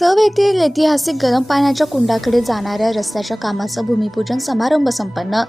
सव येथील ऐतिहासिक गरम पाण्याच्या कुंडाकडे जाणाऱ्या रस्त्याच्या कामाचं भूमिपूजन समारंभ संपन्न.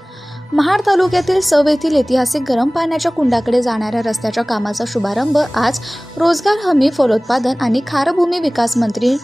महाड तालुक्यातील सव येथील ऐतिहासिक गरम पाण्याच्या कुंडाकडे जाणाऱ्या रस्त्याच्या कामाचा शुभारंभ आज रोजगार हमी फलोत्पादन आणि खारभूमी विकास मंत्री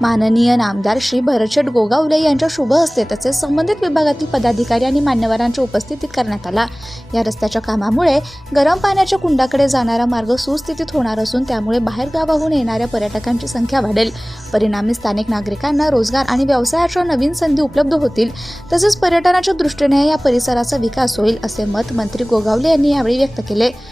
माननीय नामदार श्री भरचट गोगावले यांच्या शुभ हस्ते तसेच संबंधित विभागातील पदाधिकारी आणि मान्यवरांच्या उपस्थितीत करण्यात आला. या रस्त्याच्या कामामुळे गरम पाण्याच्या कुंडाकडे जाणारा मार्ग सुस्थितीत होणार असून त्यामुळे बाहेरगावाहून येणाऱ्या पर्यटकांची संख्या वाढेल. परिणामी स्थानिक नागरिकांना रोजगार आणि व्यवसायाच्या नवीन संधी उपलब्ध होतील. तसेच पर्यटनाच्या दृष्टीने या परिसराचा विकास होईल असे मत मंत्री गोगावले यांनी यावेळी व्यक्त केले.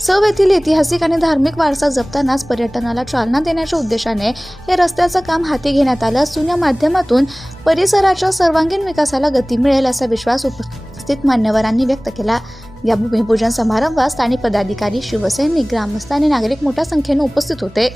सव येथील ऐतिहासिक आणि धार्मिक वारसा जपतानाच पर्यटनाला चालना देण्याच्या उद्देशाने या रस्त्याचं काम हाती घेण्यात आलं असून या माध्यमातून परिसराच्या सर्वांगीण विकासाला गती मिळेल असा विश्वास उपस्थित मान्यवरांनी व्यक्त केला. या भूमिपूजन समारंभात स्थानिक पदाधिकारी शिवसैनिक ग्रामस्थ आणि नागरिक मोठ्या संख्येने उपस्थित होते.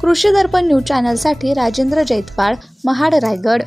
कृषी दर्पण न्यूज चॅनलसाठी राजेंद्र जैतपाळ महाड रायगड.